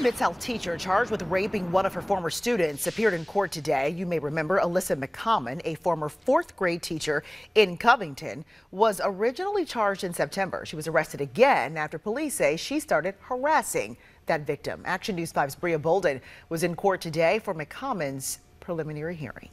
former Mid-South teacher charged with raping one of her former students appeared in court today. You may remember Alyssa McCommon, a former fourth grade teacher in Covington, was originally charged in September. She was arrested again after police say she started harassing that victim. Action News 5's Bria Bolden was in court today for McCommon's preliminary hearing.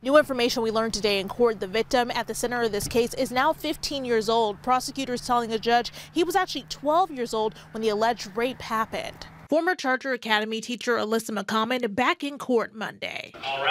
New information we learned today in court. The victim at the center of this case is now 15 years old. Prosecutors telling a judge he was actually 12 years old when the alleged rape happened. Former Charter Academy teacher Alyssa McCommon back in court Monday. All.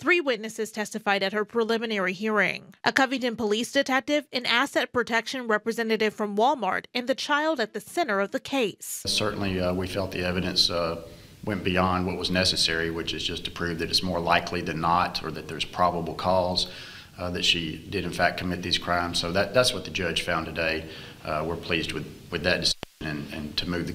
Three witnesses testified at her preliminary hearing. A Covington police detective, an asset protection representative from Walmart, and the child at the center of the case. Certainly, uh, we felt the evidence uh, went beyond what was necessary, which is just to prove that it's more likely than not, or that there's probable cause uh, that she did in fact commit these crimes. So that, that's what the judge found today. Uh, we're pleased with, with that decision and, and to move the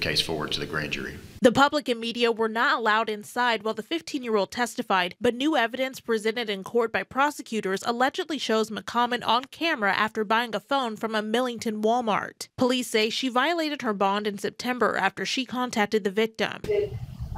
case forward to the grand jury. The public and media were not allowed inside while the 15 year old testified, but new evidence presented in court by prosecutors allegedly shows McCommon on camera after buying a phone from a Millington Walmart. Police say she violated her bond in September after she contacted the victim.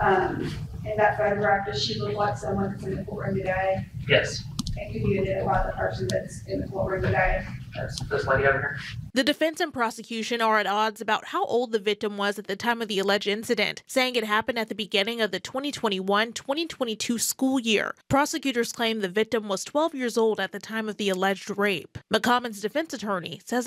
Um, in that photograph, does she look like someone that's in the courtroom today? Yes. And could you identify the person that's in the courtroom today? That's this lady over here. The defense and prosecution are at odds about how old the victim was at the time of the alleged incident, saying it happened at the beginning of the 2021 2022 school year. Prosecutors claim the victim was 12 years old at the time of the alleged rape. McCommon's defense attorney says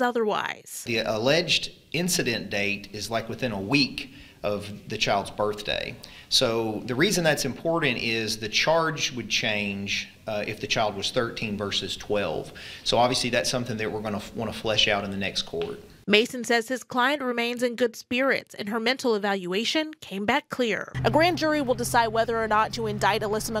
otherwise. The alleged incident date is like within a week of the child's birthday. So the reason that's important is the charge would change uh, if the child was 13 versus 12. So obviously that's something that we're going to want to flesh out in the next court. Mason says his client remains in good spirits and her mental evaluation came back clear. A grand jury will decide whether or not to indict Alyssa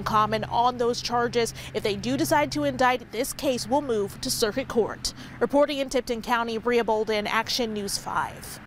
McCommon on those charges. If they do decide to indict, this case will move to circuit court. Reporting in Tipton County, Bria Bolden, Action News 5.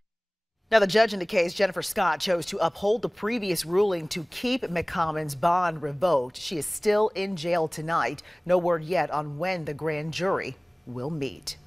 Now, the judge in the case, Jennifer Scott, chose to uphold the previous ruling to keep McCommon's bond revoked. She is still in jail tonight. No word yet on when the grand jury will meet.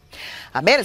A man